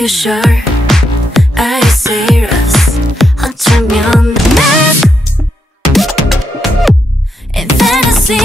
you sure? Are you serious? 어쩌면 난 in fantasy.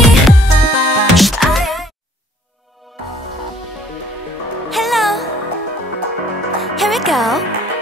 Hello, here we go.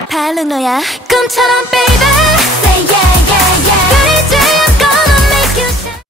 발루노야, 꿈처럼 baby. Say yeah yeah yeah. Crazy, I'm gonna make you shine.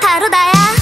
바로 나야.